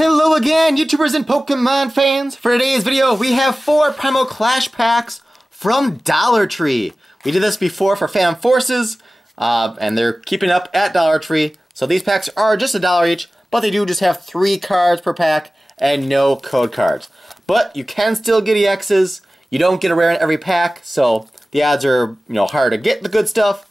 Hello again, YouTubers and Pokemon fans. For today's video, we have four Primal Clash packs from Dollar Tree. We did this before for Phantom Forces, uh, and they're keeping up at Dollar Tree. So these packs are just a dollar each, but they do just have three cards per pack and no code cards. But you can still get EXs. You don't get a rare in every pack, so the odds are you know hard to get the good stuff.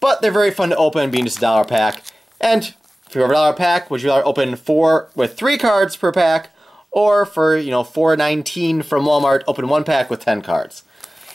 But they're very fun to open, being just a dollar pack. And if you have a dollar pack, would you rather open four with three cards per pack, or for you know four nineteen from Walmart, open one pack with ten cards?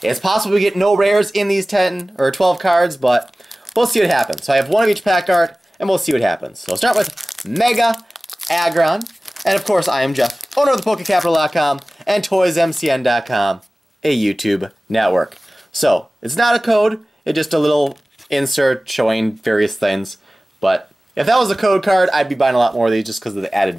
It's possible we get no rares in these ten or twelve cards, but we'll see what happens. So I have one of each pack art, and we'll see what happens. So I'll start with Mega Aggron, and of course I am Jeff, owner of the PokeCapital.com and ToysMCN.com, a YouTube network. So it's not a code; it's just a little insert showing various things, but if that was a code card, I'd be buying a lot more of these just because of the added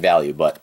value. But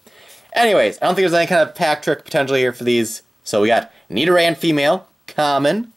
anyways, I don't think there's any kind of pack trick potentially here for these. So we got Nidoran Female, Common,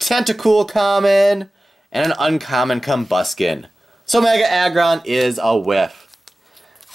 Tentacool Common, and an Uncommon Combusken. So Mega Aggron is a whiff.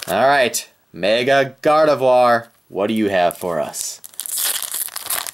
Alright, Mega Gardevoir, what do you have for us?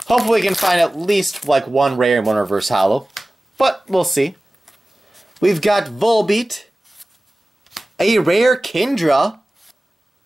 Hopefully we can find at least like one rare and one reverse holo, but we'll see. We've got Volbeat, a rare Kingdra,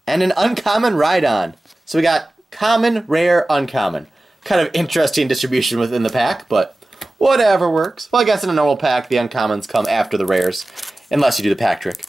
and an uncommon Rhydon. So we got common, rare, uncommon. Kind of interesting distribution within the pack, but whatever works. Well, I guess in a normal pack, the uncommons come after the rares, unless you do the pack trick.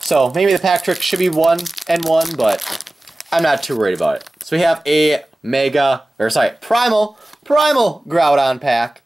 So maybe the pack trick should be one and one, but I'm not too worried about it. So we have a Mega, or sorry, Primal, Primal Groudon pack.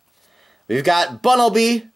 We've got Bunnelby,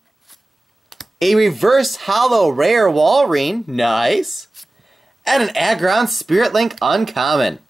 a reverse holo rare Walrein, nice. And an Aggron Spirit Link uncommon.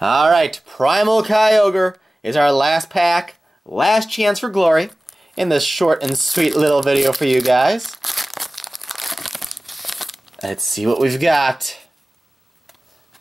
Alright, Primal Kyogre is our last pack, last chance for glory in this short and sweet little video for you guys. Let's see what we've got.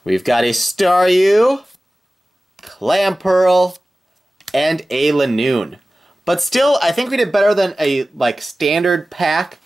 We've got a Staryu, Clamperl, and a Lanoon. But still, I think we did better than a like standard pack.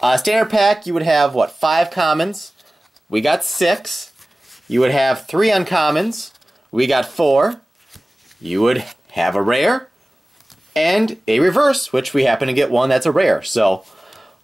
Uh, standard pack, you would have what five commons. We got six. You would have three uncommons. We got four. You would have a rare and a reverse, which we happen to get one that's a rare. So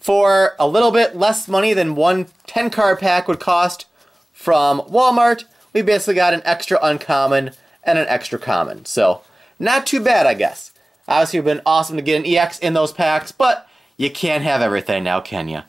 for a little bit less money than one 10 card pack would cost from Walmart, we basically got an extra uncommon and an extra common. So not too bad, I guess. Obviously, it would have been awesome to get an EX in those packs, but you can't have everything now, can you?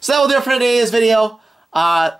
So that will do it for today's video. Uh,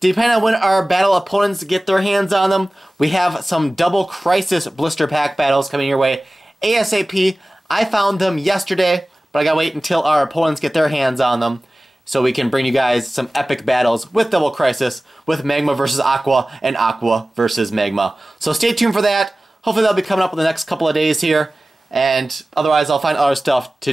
depending on when our battle opponents get their hands on them, we have some double crisis blister pack battles coming your way ASAP. I found them yesterday, but I gotta wait until our opponents get their hands on them so we can bring you guys some epic battles with Double Crisis, with Magma versus Aqua, and Aqua versus Magma. So stay tuned for that. Hopefully that'll be coming up in the next couple of days here. And otherwise, I'll find other stuff to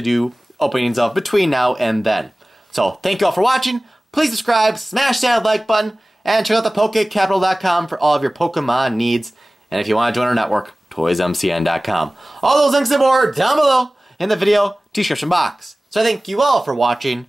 do openings of between now and then. So, thank you all for watching. Please subscribe, smash that like button, and check out the PokeCapital.com for all of your Pokemon needs. And if you want to join our network, ToysMCN.com. All those links and more down below in the video description box. So I thank you all for watching.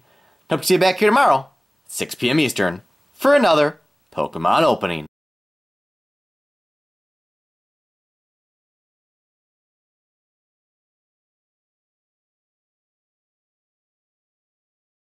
Hope to see you back here tomorrow, 6 p.m. Eastern, for another Pokemon opening.